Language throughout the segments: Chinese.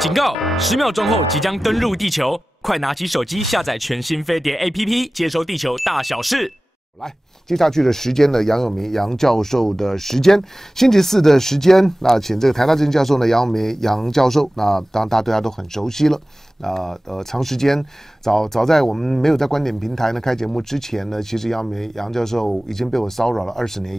警告！十秒钟后即将登陆地球，快拿起手机下载全新飞碟 APP，接收地球大小事。来，接下去的时间呢，杨永明杨教授的时间，星期四的时间，那请这个台大政教授呢，杨永明杨教授，那当然大家大家都很熟悉了。呃呃，长时间早早在我们没有在观点平台呢开节目之前呢，其实杨明杨教授已经被我骚扰了二十年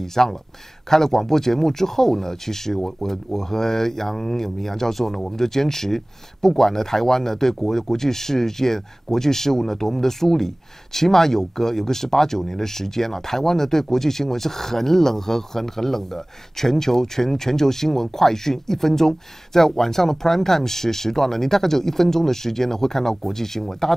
以上了。开了广播节目之后呢，其实我我我和杨永明杨教授呢，我们就坚持，不管呢台湾呢对国国际事件、国际事务呢多么的疏离，起码有个有个十八九年的时间了，台湾呢对国际新闻是很冷和很很冷的。全球全全球新闻快讯一分钟，在晚上的 prime time 时时段呢，你大概只有一分钟的时间呢会看到国际新闻，大家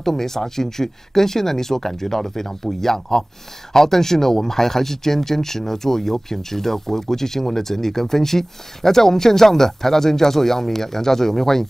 都没啥兴趣，跟现在你所感觉到的非常不一样哈。好，但是呢，我们还还是坚坚持呢做有品质的国国际新闻的整理跟分析。那在我们线上的台大政教授杨明杨杨教授有没有欢迎？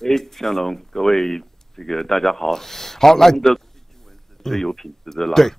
哎，向龙，各位这个大家好，好来我们的新闻是最有品质的了。对，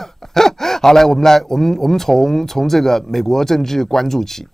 好，来，我们来，我们我们从从这个美国政治关注起。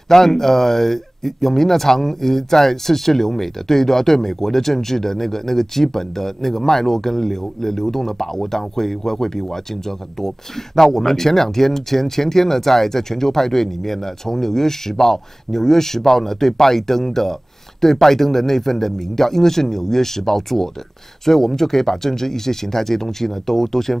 当然，呃，永明呢常呃在是是留美的，对对对美国的政治的那个那个基本的那个脉络跟流流动的把握，当然会会会比我要精准很多。那我们前两天前前天呢，在在全球派对里面呢，从《纽约时报》《纽约时报》呢对拜登的。对拜登的那份的民调，因为是《纽约时报》做的，所以我们就可以把政治意识形态这些东西呢，都都先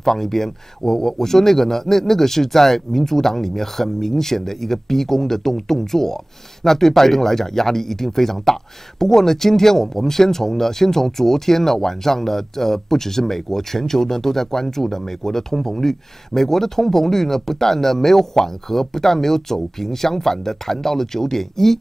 放一边。我我我说那个呢，那那个是在民主党里面很明显的一个逼宫的动动作，那对拜登来讲压力一定非常大。不过呢，今天我我们先从呢，先从昨天呢晚上呢，呃，不只是美国，全球呢都在关注的美国的通膨率。美国的通膨率呢，不但呢没有缓和，不但没有走平，相反的谈到了九点一。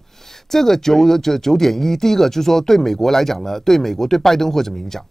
这个九九九点一，第一个就是说，对美国来讲呢，对美国对拜登会怎么影响？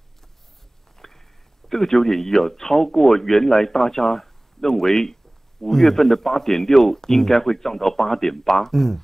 这个九点一啊，超过原来大家认为五月份的八点六应该会涨到八点八，嗯。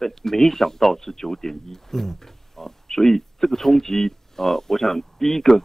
但没想到是九点一嗯。啊，所以这个冲击呃，我想第一个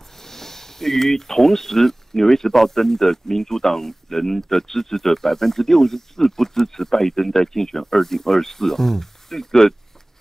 对于同时《纽约时报》登的民主党人的支持者百分之六十四不支持拜登在竞选二零二四啊，嗯。这个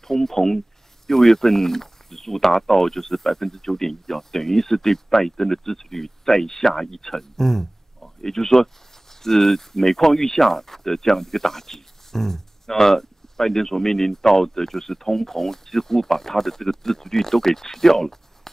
通膨六月份指数达到就是百分之九点一啊，等于是对拜登的支持率再下一层嗯啊，也就是说是每况愈下的这样一个打击。嗯那拜登所面临到的就是通膨，几乎把他的这个支持率都给吃掉了。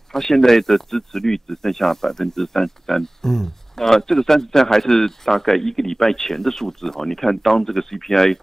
他现在的支持率只剩下百分之三十三。嗯那这个三十三还是大概一个礼拜前的数字哈。你看，当这个 CPI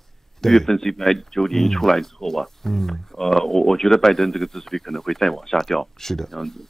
月份 CPI 九点一出来之后啊，嗯，呃，我我觉得拜登这个支持率可能会再往下掉，是的，这样子。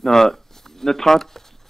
那那他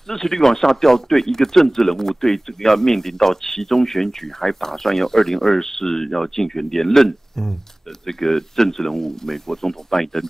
支持率往下掉，对一个政治人物，对这个要面临到其中选举，还打算要二零二四要竞选连任嗯的这个政治人物，美国总统拜登，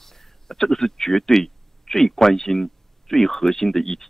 这个是绝对最关心、最核心的议题。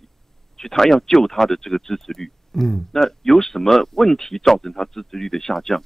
所以他要救他的这个支持率。嗯那有什么问题造成他支持率的下降？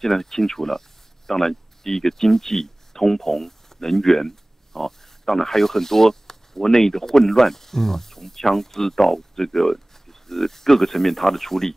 现在清楚了。当然，第一个经济、通膨、能源，啊，当然还有很多国内的混乱，嗯啊，从枪支到这个就是各个层面他的处理，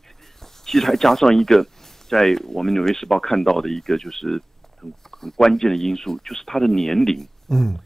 其实还加上一个，在我们《纽约时报》看到的一个就是很很关键的因素，就是他的年龄，嗯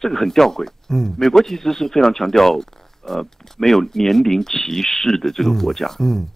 这个很吊诡。嗯美国其实是非常强调呃没有年龄歧视的这个国家，嗯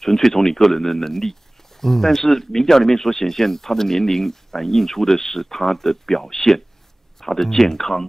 纯粹从你个人的能力。嗯，但是民调里面所显现，他的年龄反映出的是他的表现，他的健康。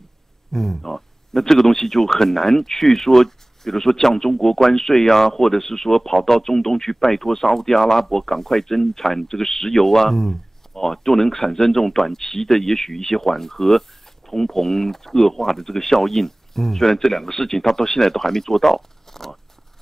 嗯。啊那这个东西就很难去说，比如说降中国关税啊，或者是说跑到中东去拜托沙特阿拉伯赶快增产这个石油啊，嗯。哦，就能产生这种短期的也许一些缓和通膨恶化的这个效应。嗯。虽然这两个事情他到现在都还没做到啊，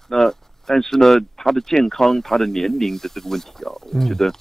那但是呢，他的健康、他的年龄的这个问题啊，我觉得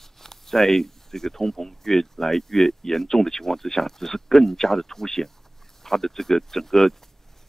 在这个通膨越来越严重的情况之下，只是更加的凸显他的这个整个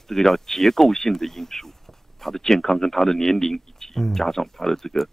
这个叫结构性的因素，他的健康跟他的年龄以及嗯加上他的这个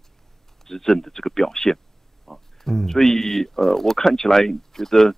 执政的这个表现啊。嗯，所以呃，我看起来觉得，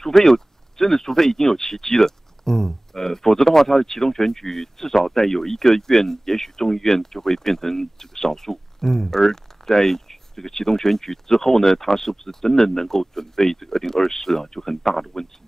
除非有真的，除非已经有奇迹了，嗯。呃，否则的话，他的启动选举至少在有一个院，也许众议院就会变成这个少数，嗯。而在这个启动选举之后呢，他是不是真的能够准备这个二零二四啊，就很大的问题。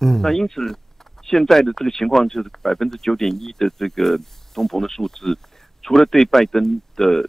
嗯，那因此，现在的这个情况就是百分之九点一的这个通膨的数字，除了对拜登的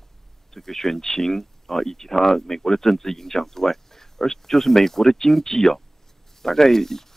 这个选情啊以及他美国的政治影响之外，而就是美国的经济啊，大概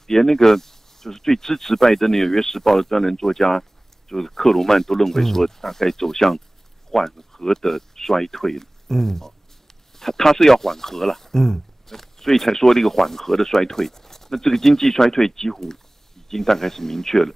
连那个就是最支持拜登的《纽约时报》的专栏作家就是克鲁曼都认为说，大概走向缓和的衰退了。嗯，他他是要缓和了，嗯，所以才说那个缓和的衰退。那这个经济衰退几乎已经大概是明确了。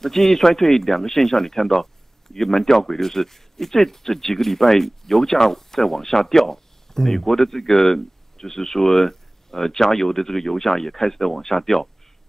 那经济衰退两个现象，你看到一个蛮吊诡，就是这这几个礼拜油价在往下掉，美国的这个就是说呃加油的这个油价也开始在往下掉。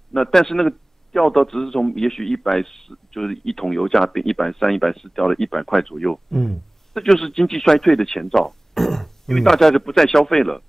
那但是那个掉到只是从也许一百四，就是一桶油价变一百三、一百四，掉了一百块左右。嗯，这就是经济衰退的前兆，因为大家就不再消费了，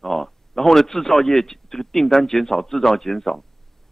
啊。然后呢，制造业这个订单减少，制造减少，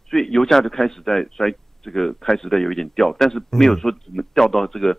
所以油价就开始在衰，这个开始在有一点掉，但是没有说怎么掉到这个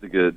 这个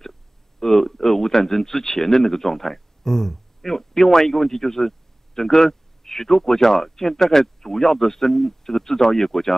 俄俄乌战争之前的那个状态。嗯。另另外一个问题就是，整个许多国家现在大概主要的生这个制造业国家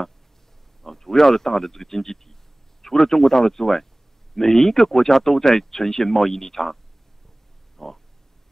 啊，主要的大的这个经济体，除了中国大陆之外，每一个国家都在呈现贸易逆差。哦，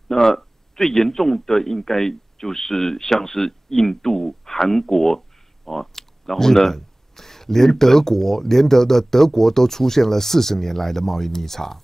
那最严重的应该。就是像是印度、韩国啊，然后呢，连德国，连德的德国都出现了四十年来的贸易逆差。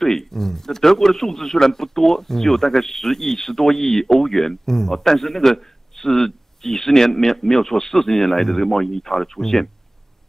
对，嗯，那德国的数字虽然不多，只有大概十亿、十多亿欧元，嗯，啊，但是那个是几十年没没有错，四十年来的这个贸易逆差的出现。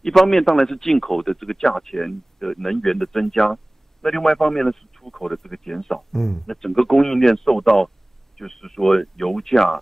一方面当然是进口的这个价钱的能源的增加，那另外一方面呢是出口的这个减少，嗯，那整个供应链受到。就是说，油价，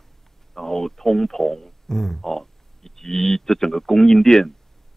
然后通膨，嗯，哦，以及这整个供应链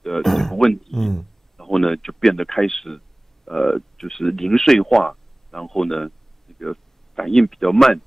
的这个问题，嗯，然后呢，就变得开始，呃，就是零碎化，然后呢，这个反应比较慢，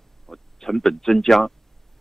成本增加，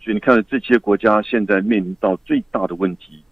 所以你看这些国家现在面临到最大的问题，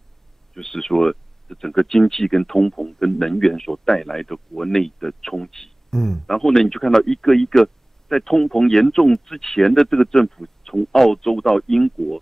就是说，这整个经济跟通膨跟能源所带来的国内的冲击，嗯，然后呢，你就看到一个一个。在通膨严重之前的这个政府，从澳洲到英国，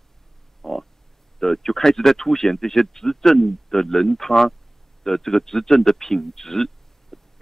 啊的就开始在凸显这些执政的人他的这个执政的品质，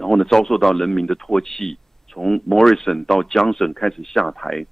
然后呢遭受到人民的唾弃。从 Morrison 到 Johnson 开始下台，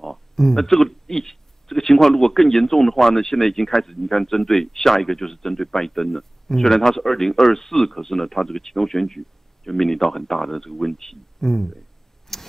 啊，那这个疫这个情况如果更严重的话呢，现在已经开始，你看针对下一个就是针对拜登了。虽然他是二零二四，可是呢，他这个启动选举就面临到很大的这个问题。嗯。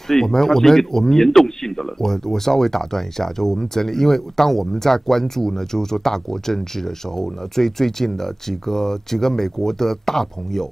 所以我们我们我们联动性的了。我我稍微打断一下，就我们整理，因为当我们在关注呢，就是说大国政治的时候呢，最最近的几个几个美国的大朋友。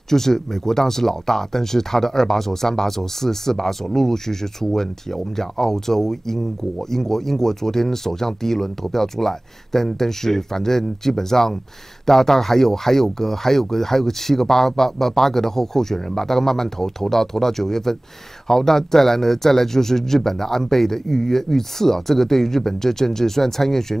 就是美国当然是老大，但是他的二把手、三把手、四四把手陆陆续续出问题啊。我们讲澳洲、英国、英国、英国昨天首相第一轮投票出来，但但是反正基本上，大大概还有还有个还有个还有个七个八八八八个的候候选人吧，大概慢慢投投到投到九月份。好，那再来呢？再来就是日本的安倍的预约遇刺啊，这个对于日本这政治，虽然参院选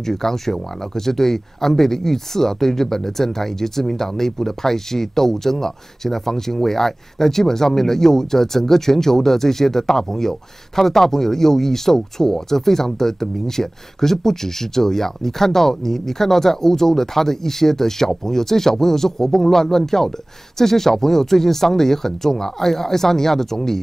举刚选完了，可是对安倍的遇刺啊，对日本的政坛以及自民党内部的派系斗争啊。现在方兴未艾，但基本上面呢，右这整个全球的这些的大朋友，他的大朋友的右翼受挫，这非常的的明显。可是不只是这样，你看到你你看到在欧洲的他的一些的小朋友，这些小朋友是活蹦乱乱跳的，这些小朋友最近伤的也很重啊。爱爱沙尼亚的总理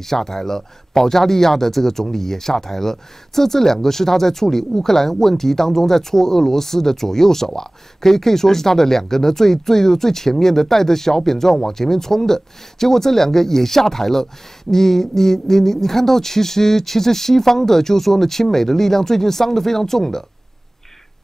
下台了，保加利亚的这个总理也下台了。这这两个是他在处理乌克兰问题当中在搓俄罗斯的左右手啊，可以可以说是他的两个呢最最最前面的带着小扁状往前面。冲的结果，这两个也下台了。你你你你你看到，其实其实西方的，就是说呢，亲美的力量最近伤的非常重的。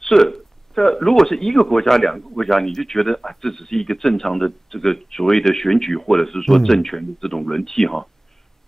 是，这如果是一个国家、两个国家，你就觉得啊，这只是一个正常的这个所谓的选举，或者是说政权的这种轮替哈。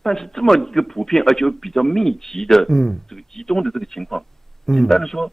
但是这么一个普遍而且比较密集的，嗯，这个集中的这个情况，简单的说，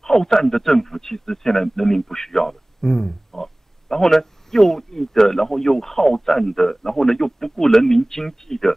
好战的政府其实现在人民不需要了，嗯，啊，然后呢？右翼的，然后又好战的，然后呢又不顾人民经济的，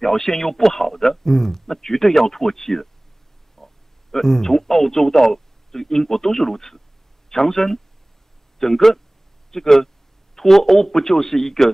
表现又不好的，嗯，那绝对要唾弃的。哦，呃，从澳洲到这个英国都是如此。强生，整个这个脱欧不就是一个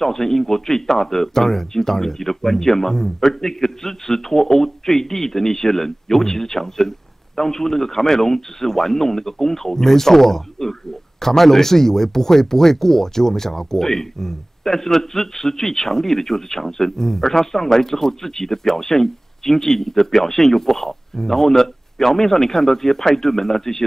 造成英国最大的当然经济问题的关键吗？而那个支持脱欧最利的那些人，尤其是强生，当初那个卡麦隆只是玩弄那个公投，没错，恶果。卡麦隆是以为不会不会过，结果没想到过。对。嗯但是呢，支持最强力的就是强生，嗯。而他上来之后，自己的表现经济的表现又不好，嗯。然后呢，表面上你看到这些派对门啊，这些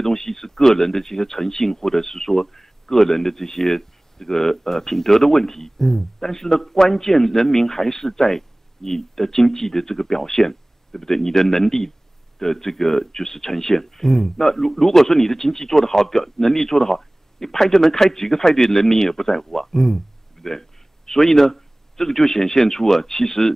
东西是个人的这些诚信，或者是说个人的这些这个呃品德的问题，嗯但是呢，关键人民还是在你的经济的这个表现，对不对？你的能力的这个就是呈现。嗯那如如果说你的经济做得好，表能力做得好，你派就能开几个派对，人民也不在乎啊。嗯对不对？所以呢，这个就显现出啊，其实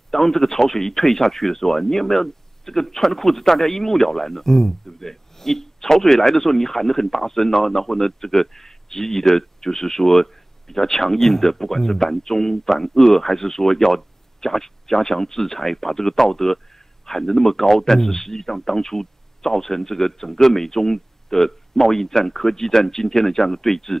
当这个潮水一退下去的时候啊，你有没有这个穿裤子，大家一目了然了，嗯对不对？你潮水来的时候，你喊得很大声啊，然后呢，这个极力的，就是说比较强硬的，不管是反中反俄，还是说要加加强制裁，把这个道德喊得那么高，但是实际上当初造成这个整个美中的贸易战、科技战今天的这样的对峙，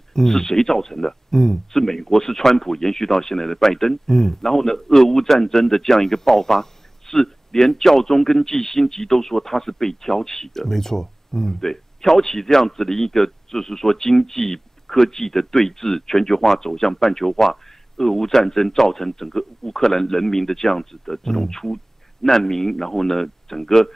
嗯是谁造成的？嗯是美国，是川普，延续到现在的拜登。嗯然后呢，俄乌战争的这样一个爆发，是连教宗跟季辛吉都说他是被挑起的，没错。嗯对，挑起这样子的一个就是说经济科技的对峙，全球化走向半球化，俄乌战争造成整个乌克兰人民的这样子的这种嗯出难民，然后呢，整个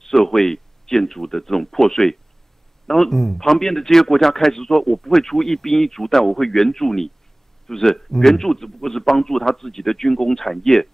社会建筑的这种破碎。然后嗯旁边的这些国家开始说：“我不会出一兵一卒，但我会援助你，是不是？嗯援助只不过是帮助他自己的军工产业，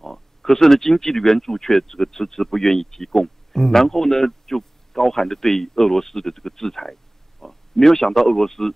啊，可是呢，经济的援助却这个迟迟不愿意提供。嗯，然后呢，就高喊的对俄罗斯的这个制裁，啊，没有想到俄罗斯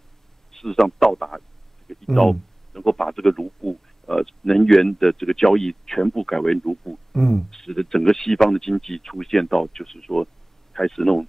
事实上到达这个一招嗯，能够把这个卢布呃能源的这个交易全部改为卢布，嗯使得整个西方的经济出现到就是说开始那种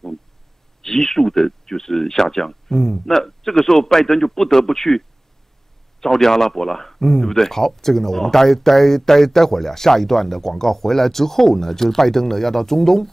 那种急速的就是下降。嗯那这个时候拜登就不得不去招敌阿拉伯了，嗯，对不对？好，这个呢，我们哦待待待待会儿聊。下一段的广告回来之后呢，就是拜登呢要到中东。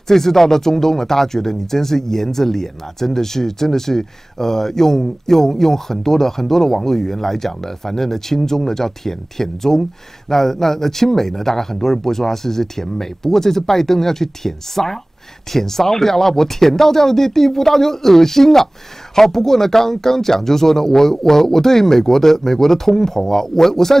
这次到了中东了，大家觉得你真是严着脸啊，真的是真的是呃，用用用很多的很多的网络语言来讲的，反正呢亲中呢叫舔舔中，那那那亲美呢，大概很多人不会说他是是舔美，不过这次拜登呢要去舔沙。舔沙特阿拉伯，舔到这样的地地步，大家就恶心啊！好，不过呢，刚刚讲就是说呢，我我我对于美国的美国的通膨啊，我我现在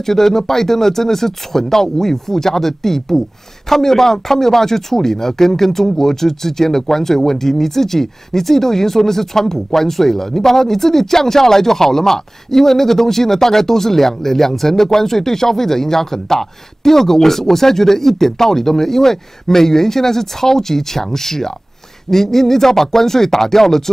觉得呢，拜登呢真的是蠢到无以复加的地步，他没有办法，他没有办法去处理呢跟跟中国之之间的关税问题。你自己你自己都已经说那是川普关税了，你把它你自己降下来就好了嘛，因为那个东西呢大概都是两两层的关税，对消费者影响很大。第二个，我是我现在觉得一点道理都没有，因为美元现在是超级强势啊。你你你只要把关税打掉了之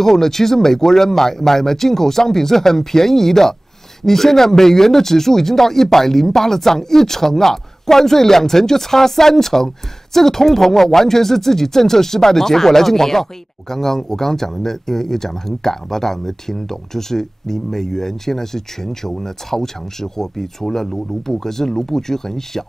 后呢，其实美国人买买买进口商品是很便宜的。你现在美元的指数已经到一百零八了，涨一成啊，关税两成就差三成，这个通膨啊，完全是自己政策失败的结果。来进广告。我刚刚我刚刚讲的那，因为因为讲的很赶，不知道大家有没有听懂？就是你美元现在是全球呢超强势货币，除了卢卢布，可是卢布区很小。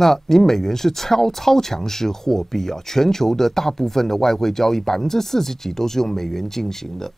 那你美元是超超强势货币啊，全球的大部分的外汇交易百分之四十几都是用美元进行的。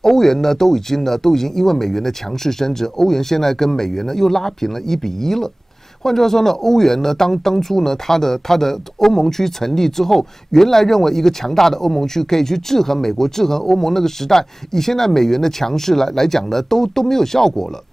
欧元呢都已经呢都已经因为美元的强势升值，欧元现在跟美元呢又拉平了一比一了。换句话说呢，欧元呢当当初呢它的它的欧盟区成立之后，原来认为一个强大的欧盟区可以去制衡美国、制衡欧盟那个时代，以现在美元的强势来来讲呢，都都没有效果了。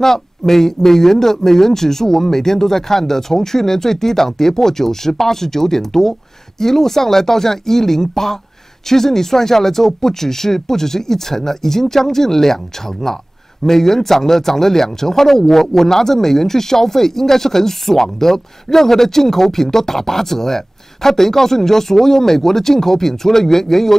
那美美元的美元指数，我们每天都在看的，从去年最低档跌破九十八十九点多，一路上来到现在一零八。其实你算下来之后，不只是不只是一成了，已经将近两成啊！美元涨了涨了两成，换到我我拿着美元去消费，应该是很爽的。任何的进口品都打八折，哎，它等于告诉你说，所有美国的进口品，除了原原油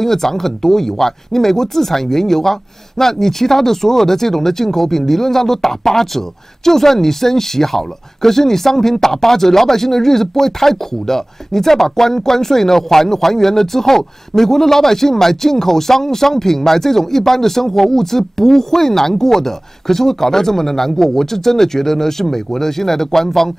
因为涨很多以外，你美国自产原油啊，那你其他的所有的这种的进口品，理论上都打八折。就算你升息好了，可是你商品打八折，老百姓的日子不会太苦的。你再把关关税呢还还原了之后，美国的老百姓买进口商商品，买这种一般的生活物资不会难过的。可是会搞到这么的难过，我就真的觉得呢，是美国的现在的官方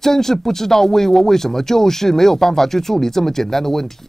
真是不知道为为为什么，就是没有办法去处理这么简单的问题。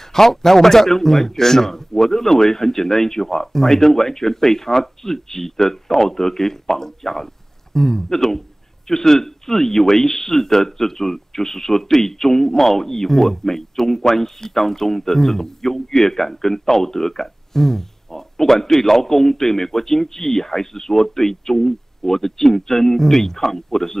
好，来我们再拜登完全呢、嗯我都认为很简单一句话，嗯。拜登完全被他自己的道德给绑架了。嗯。那种就是自以为是的这种，就是说对中贸易或嗯。美中关系当中的这种优越感跟道德感。嗯。哦，不管对劳工、对美国经济，还是说对中国的竞争、对抗，或者是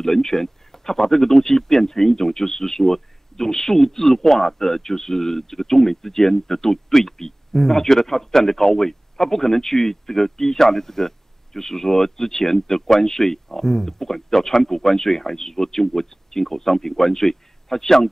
人权，他把这个东西变成一种，就是说一种数字化的，就是这个中美之间的对对比。那他觉得他是站在高位，他不可能去这个低下的这个，就是说之前的关税啊，不管叫川普关税，还是说中国进口商品关税，他降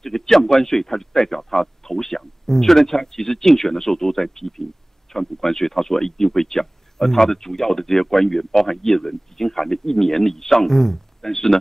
这个降关税，他就代表他投降。虽然他其实竞选的时候都在批评川普关税，他说一定会降，而他的主要的这些官员，包含叶伦，已经喊了一年以上。嗯，但是呢，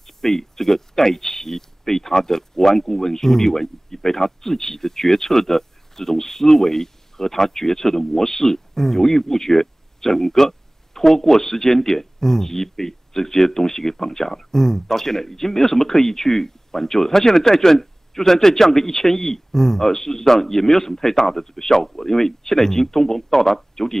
被这个戴奇，被他的国安顾问苏立文，以及被他自己的决策的。这种思维和他决策的模式犹豫不决，整个拖过时间点，以及被这些东西给绑架了。嗯，到现在已经没有什么可以去挽救的。他现在再赚，就算再降个一千亿，嗯，呃，事实上也没有什么太大的这个效果，因为现在已经通膨到达九点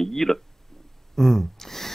一了。嗯，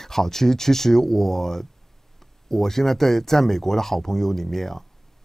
好，其实其实我我现在在在美国的好朋友里面啊。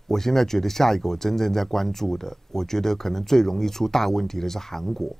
我现在觉得下一个我真正在关注的，我觉得可能最容易出大问题的是韩国。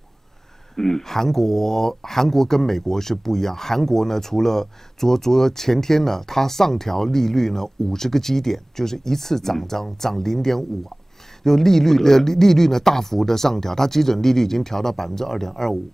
嗯，韩国韩国跟美国是不一样。韩国呢，除了昨昨前天呢，它上调利率呢五十个基点，就是一次涨涨涨零点五啊，就利率呃利率呢大幅的上调，它基准利率已经调到百分之二点二五，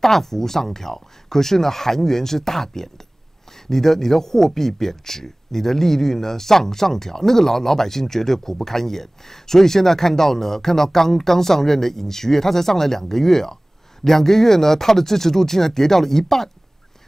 大幅上调。可是呢，韩元是大贬的。你的你的货币贬值，你的利率呢上上调，那个老老百姓绝对苦不堪言。所以现在看到呢，看到刚刚上任的尹锡悦，他才上来两个月啊，两个月呢，他的支持度竟然跌掉了一半，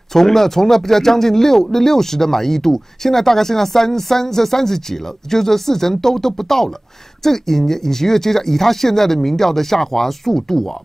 从呢从那比较将近六六六十的满意度，现在大概剩下三三这三十几了，就是四成都都不到了。这个尹尹锡悦接下以他现在的民调的下滑速度啊。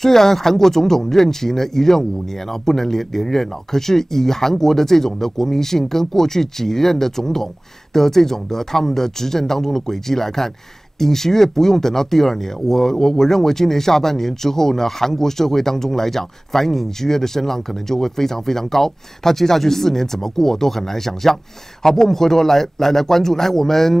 虽然韩国总统任期呢一任五年啊，不能连连任啊，可是以韩国的这种的国民性跟过去几任的总统的这种的他们的执政当中的轨迹来看，尹锡悦不用等到第二年，我我我认为今年下半年之后呢，韩国社会当中来讲，反尹锡悦的声浪可能就会非常非常高，他接下去四年怎么过都很难想象。好，不，我们回头来来来关注，来我们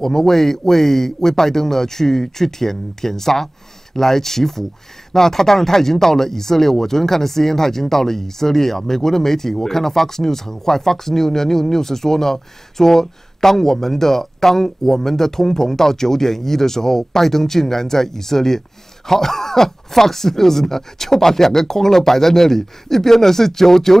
我们为为为拜登呢去去舔舔沙。来祈福，那他当然他已经到了以色列。我昨天看的 C N，他已经到了以色列啊。美国的媒体，我看到 Fox News 很坏，Fox News News News 说呢，说。当我们的当我们的通膨到九点一的时候，拜登竟然在以色列。好，Fox News 呢就把两个框了摆在那里，一边呢是九九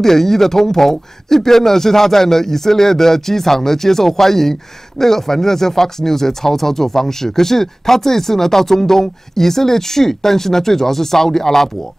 点一的通膨，一边呢是他在呢以色列的机场呢接受欢迎。那个反正是 Fox News 的操操作方式。可是他这次呢到中东以色列去，但是呢最主要是沙地阿拉伯。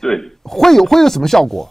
对，会有会有什么效果？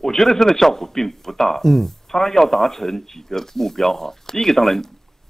我觉得真的效果并不大。嗯。他要达成几个目标哈，第一个当然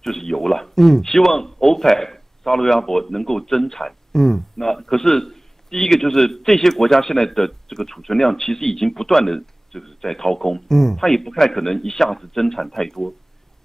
就是油了，嗯，希望 OPEC 沙特阿拉伯能够增产，嗯，那可是第一个就是这些国家现在的这个储存量其实已经不断的就是在掏空，嗯，他也不太可能一下子增产太多。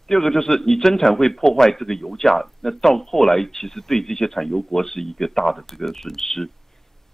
第二个就是你增产会破坏这个油价，那到后来其实对这些产油国是一个大的这个损失。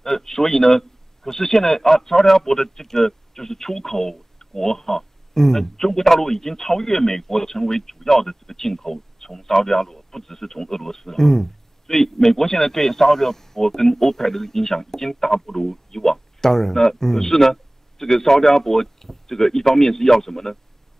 呃，所以呢，可是现在啊，沙特阿拉伯的这个就是出口国哈。那中国大陆已经超越美国，成为主要的这个进口，从沙特阿拉伯不只是从俄罗斯了。嗯，所以美国现在对沙特阿拉伯跟欧派的影响已经大不如以往。当然，那可是呢，这个沙特阿拉伯这个一方面是要什么呢？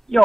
要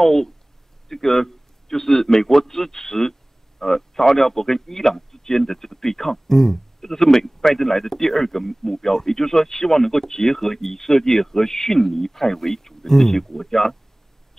这个就是美国支持呃沙特阿拉伯跟伊朗之间的这个对抗。嗯，这个是美拜登来的第二个目标，也就是说希望能够结合以色列和逊尼派为主的这些国家。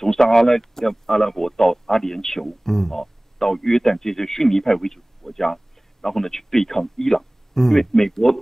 从沙阿拉要阿拉伯到阿联酋，嗯，哦，到约旦这些逊尼派为主的国家，然后呢去对抗伊朗，因为美国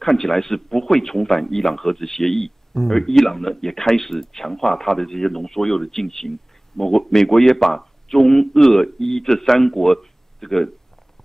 看起来是不会重返伊朗核子协议，而伊朗呢也开始强化它的这些浓缩铀的进行。美国美国也把中俄伊这三国这个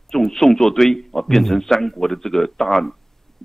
重送作堆啊变成三国的这个大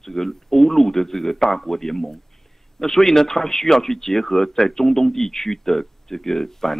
这个欧陆的这个大国联盟。那所以呢，它需要去结合在中东地区的。这个反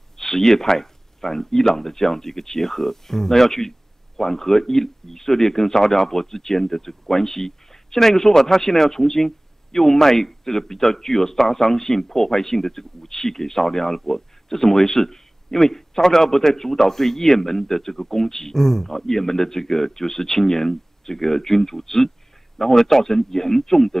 什叶派、反伊朗的这样的一个结合，那要去缓和以以色列跟沙特阿拉伯之间的这个关系。现在一个说法，他现在要重新又卖这个比较具有杀伤性、破坏性的这个武器给沙特阿拉伯，这怎么回事？因为沙特阿拉伯在主导对也门的这个攻击，嗯啊，也门的这个就是青年这个军组织，然后呢造成严重的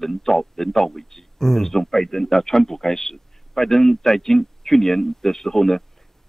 人造人道危机。嗯这是从拜登啊川普开始，拜登在今去年的时候呢，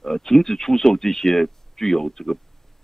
呃，停止出售这些具有这个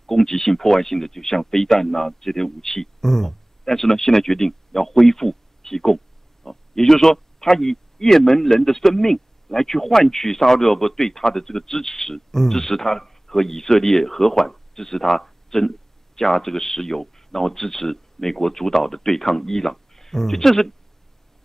攻击性、破坏性的，就像飞弹呐、这些武器。嗯但是呢，现在决定要恢复提供啊，也就是说，他以也门人的生命来去换取沙特阿拉伯对他的这个支持，嗯支持他和以色列和缓，支持他增加这个石油，然后支持美国主导的对抗伊朗，嗯就这是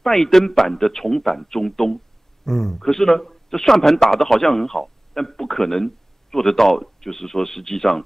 拜登版的重返中东。嗯。可是呢，这算盘打得好像很好，但不可能做得到，就是说实际上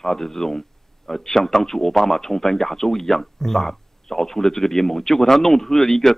他的这种呃，像当初奥巴马重返亚洲一样，嗯。找找出了这个联盟，结果他弄出了一个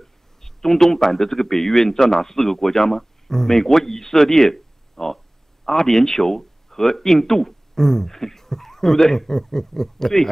中东版的这个北约，你知道哪四个国家吗？嗯。美国、以色列、哦、阿联酋和印度，嗯。对不对？所以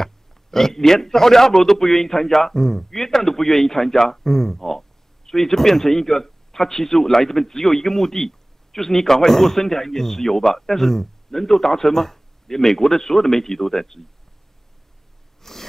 你连沙特阿拉伯都不愿意参加，嗯。约旦都不愿意参加，嗯。哦，所以这变成一个，他其实来这边只有一个目的，就是你赶快多生产一点石油吧。但是嗯能够达成吗？连美国的所有的媒体都在质疑。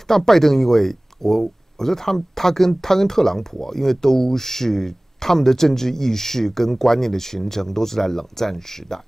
但拜登，因为我我觉得他他跟他跟特朗普啊，因为都是他们的政治意识跟观念的形成都是在冷战时代，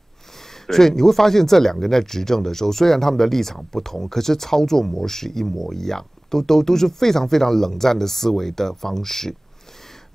所以你会发现这两个人在执政的时候，虽然他们的立场不同，可是操作模式一模一样，都都都是非常非常冷战的思维的方式。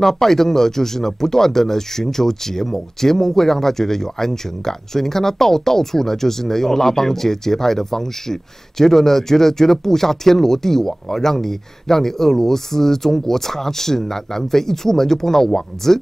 那拜登呢，就是呢，不断的呢寻求结盟，结盟会让他觉得有安全感，所以你看他到到处呢，就是呢用拉帮结结派的方式，结果呢觉得觉得布下天罗地网啊，让你让你俄罗斯、中国插翅难难飞，一出门就碰到网子。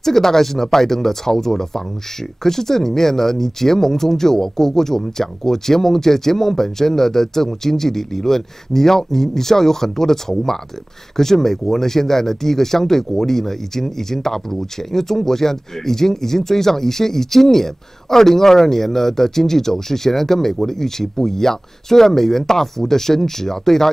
这个大概是呢拜登的操作的方式。可是这里面呢，你结盟终究我过过去我们讲过，结盟结结盟本身呢的这种经济理理论，你要你你是要有很多的筹码的。可是美国呢，现在呢，第一个相对国力呢，已经已经大不如前，因为中国现在已经已经追上一些以今年二零二二年呢的经济走势，显然跟美国的预期不一样。虽然美元大幅的升值啊，对它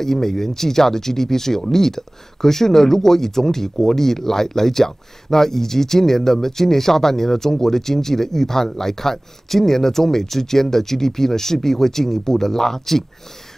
以美元计价的 GDP 是有利的，可是呢，如果以总体国力来来讲，那以及今年的今年下半年的中国的经济的预判来看，今年的中美之间的 GDP 呢势必会进一步的拉近。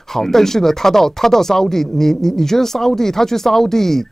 好，但是呢，他到他到沙烏地，你你你觉得沙烏地他去沙烏地？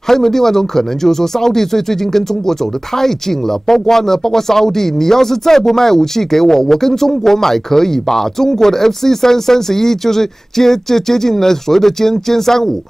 还有没有另外一种可能，就是说沙烏地最最近跟中国走的太近了，包括呢，包括沙烏地，你要是再不卖武器给我，我跟中国买可以吧？中国的 FC 三三十一就是接接接近呢所谓的歼歼三五，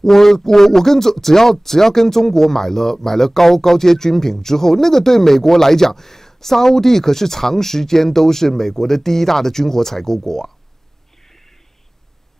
我我我跟中只要只要跟中国买了买了高高阶军品之后，那个对美国来讲，沙烏地可是长时间都是美国的第一大的军火采购国啊。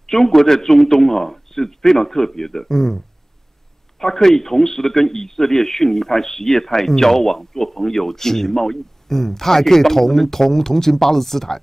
中国在中东啊是非常特别的，嗯它可以同时的跟以色列逊尼派、什叶派交往、做朋友、进行贸易，嗯，他还可以同同同情巴勒斯坦。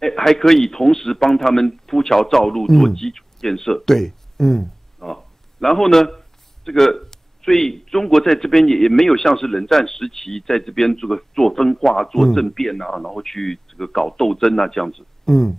哎，还可以同时帮他们铺桥造路、做基础建设。对，嗯啊，然后呢，这个所以中国在这边也也没有像是冷战时期在这边这个做分化、做政变啊，然后去这个搞斗争啊这样子。嗯。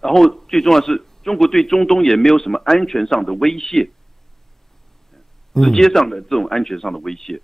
然后最重要是中国对中东也没有什么安全上的威胁，直接上的这种安全上的威胁，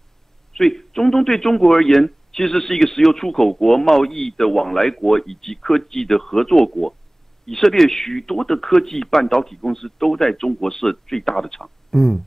所以中东对中国而言其实是一个石油出口国、贸易的往来国以及科技的合作国。以色列许多的科技半导体公司都在中国设最大的厂。嗯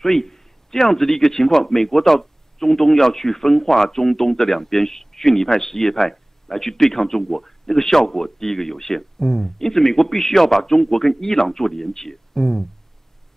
所以这样子的一个情况，美国到中东要去分化中东这两边逊尼派、什叶派来去对抗中国，那个效果第一个有限。嗯因此，美国必须要把中国跟伊朗做连结嗯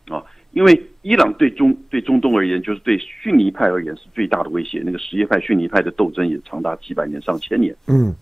啊，因为伊朗对中对中东而言，就是对逊尼派而言是最大的威胁。那个什叶派、逊尼派的斗争也长达几百年、上千年。嗯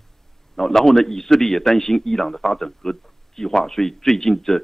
然后，然后呢，以色列也担心伊朗的发展和计划，所以最近这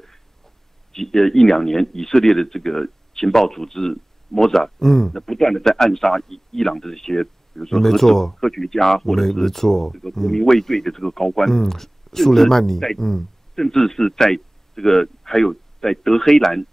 几呃一两年，以色列的这个情报组织 Mossad 嗯，那不断的在暗杀伊伊朗的这些，比如说核没错科学家或者是错这个国民卫队的这个高官，嗯，苏雷曼尼在，嗯。甚至是在这个还有在德黑兰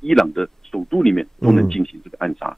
伊朗的首都里面都能进行这个暗杀。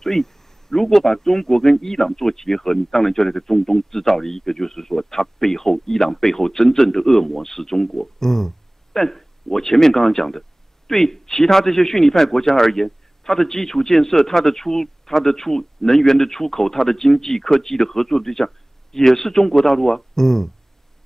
所以，如果把中国跟伊朗做结合，你当然就在这中东制造了一个，就是说它背后伊朗背后真正的恶魔是中国。嗯但我前面刚刚讲的，对其他这些逊尼派国家而言，它的基础建设、它的出、它的出能源的出口、它的经济科技的合作对象，也是中国大陆啊，嗯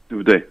对不对？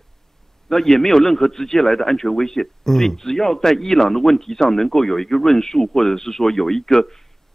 那也没有任何直接来的安全威胁。所以只要在伊朗的问题上能够有一个论述，或者是说有一个，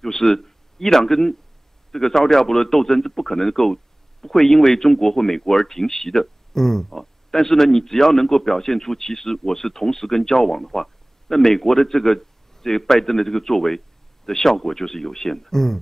就是伊朗跟这个沙特阿拉伯的斗争是不可能够不会因为中国或美国而停息的。嗯啊，但是呢，你只要能够表现出其实我是同时跟交往的话，那美国的这个这个拜登的这个作为的效果就是有限的。嗯。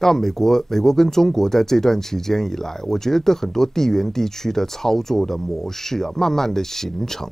那美国，美国跟中国在这段期间以来，我觉得对很多地缘地区的操作的模式啊，慢慢的形成。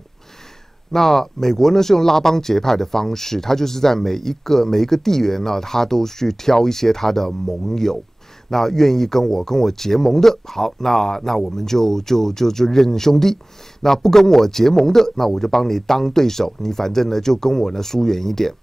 那美国呢是用拉帮结派的方式，他就是在每一个每一个地缘呢，他都去挑一些他的盟友，那愿意跟我跟我结盟的，好，那那我们就就就就认兄弟。那不跟我结盟的，那我就帮你当对手，你反正呢就跟我呢疏远一点。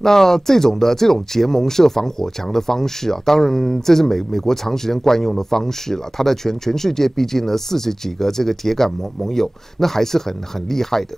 那这种的这种结盟设防火墙的方式啊，当然这是美美国长时间惯用的方式了。它在全全世界毕竟呢四十几个这个铁杆盟盟友，那还是很很厉害的。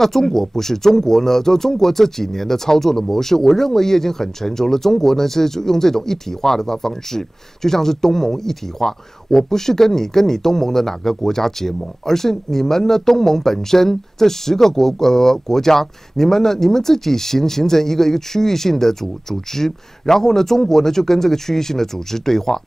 那中国不是中国呢？就中国这几年的操作的模式，我认为也已经很成熟了。中国呢是用这种一体化的方方式，就像是东盟一体化。我不是跟你跟你东盟的哪个国家结盟，而是你们呢东盟本身这十个国呃国家，你们呢你们自己形形成一个一个区域性的组组织，然后呢中国呢就跟这个区域性的组织对话。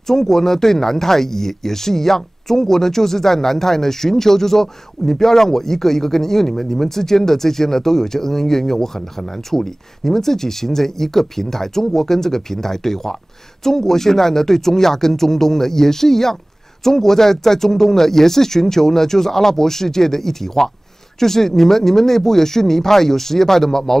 中国呢对南太也也是一样。中国呢，就是在南太呢寻求，就是说，你不要让我一个一个跟你，因为你们你们之间的这些呢，都有一些恩恩怨怨，我很很难处理。你们自己形成一个平台，中国跟这个平台对话。中国现在呢，对中亚跟中东呢也是一样。中国在在中东呢，也是寻求呢，就是阿拉伯世界的一体化。就是你们你们内部有逊尼派有什叶派的矛矛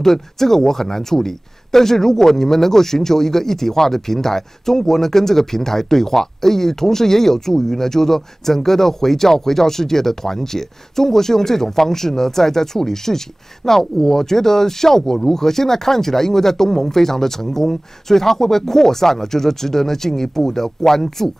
盾，这个我很难处理。但是如果你们能够寻求一个一体化的平台，中国呢跟这个平台对话，而也同时也有助于呢，就是说整个的回教回教世界的团结。中国是用这种方式呢，在在处理事情。那我觉得效果如何？现在看起来，因为在东盟非常的成功，所以它会不会扩散了？就是说值得呢进一步的关注。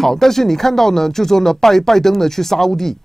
好，但是你看到呢，就说呢拜拜登呢去沙乌地。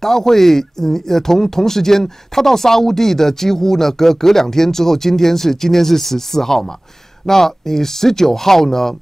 他会嗯呃同同时间，他到沙乌地的几乎呢隔隔两天之后，今天是今天是十四号嘛，那你十九号呢，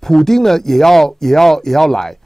普丁呢也要也要也要来，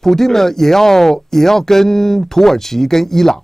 普丁呢也要也要跟土耳其跟伊朗，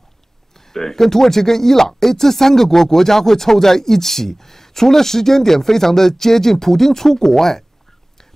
对，跟土耳其跟伊朗，哎，这三个国国家会凑在一起，除了时间点非常的接近，普丁出国哎，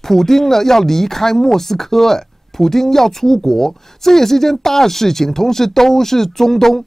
普丁呢要离开莫斯科哎。普京要出国，这也是一件大事情。同时，都是中东。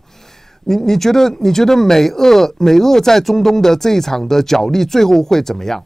你你觉得？你觉得美俄美俄在中东的这一场的角力，最后会怎么样？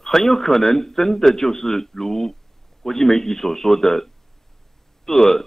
很有可能真的就是如国际媒体所说的，俄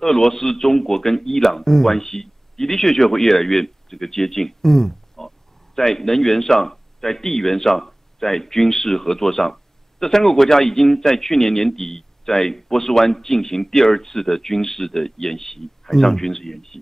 俄罗斯、中国跟伊朗的关系的的确确会越来越这个接近。嗯，哦，在能源上，在地缘上，在军事合作上。这三个国家已经在去年年底在波斯湾进行第二次的军事的演习，海上军事演习。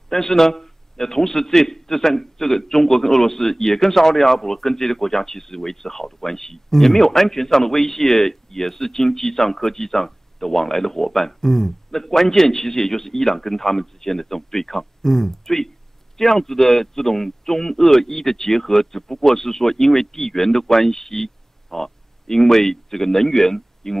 但是呢，呃，同时这这三这个中国跟俄罗斯也跟沙特阿拉伯跟这些国家其实维持好的关系，也没有安全上的威胁，也是经济上、科技上的往来的伙伴。嗯，那关键其实也就是伊朗跟他们之间的这种对抗。嗯，所以这样子的这种中俄伊的结合，只不过是说因为地缘的关系啊。因为这个能源，因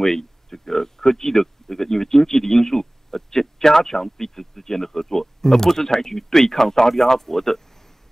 为这个科技的这个，因为经济的因素，呃，加加强彼此之间的合作，而不是采取对抗沙特阿拉伯的，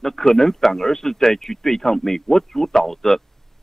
那可能反而是在去对抗美国主导的，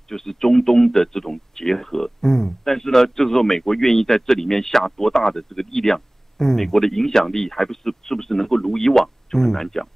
就是中东的这种结合。嗯，但是呢，就是说美国愿意在这里面下多大的这个力量，嗯，美国的影响力还不是是不是能够如以往，就很难讲。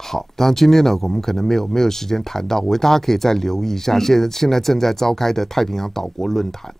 好，当然今天呢，我们可能没有没有时间谈到，我大家可以再留意一下，现在现在正在召开的太平洋岛国论坛。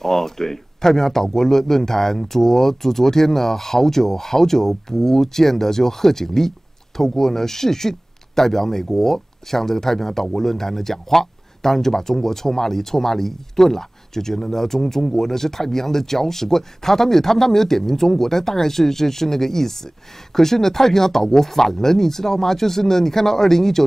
哦，对，太平洋岛国论论坛昨昨昨天呢，好久好久不见的就贺锦丽透过呢视讯代表美国向这个太平洋岛国论坛的讲话，当然就把中国臭骂了一臭骂了一顿了。就觉得呢，中中国呢是太平洋的搅屎棍，他他们有他们他没有点名中国，但大概是是是那个意思。可是呢，太平洋岛国反了，你知道吗？就是呢，你看到二零一九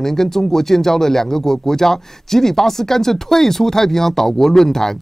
年跟中国建交的两个国国家，吉里巴斯干脆退出太平洋岛国论坛，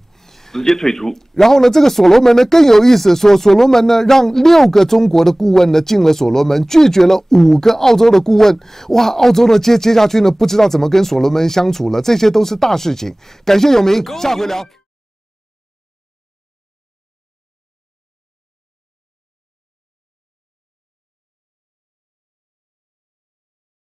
直接退出。然后呢，这个所罗门呢更有意思，说所罗门呢让六个中国的顾问呢进了所罗门，拒绝了五个澳洲的顾问。哇，澳洲呢接接下去呢不知道怎么跟所罗门相处了，这些都是大事情。感谢永明，下回聊。